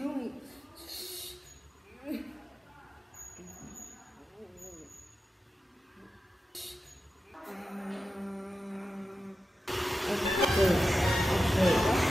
doing? Okay. Okay.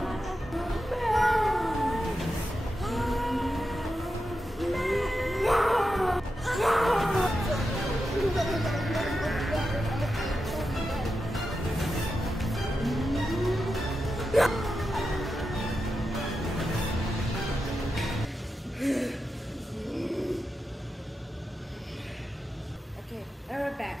Okay, I'll be back.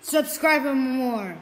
Subscribe for more.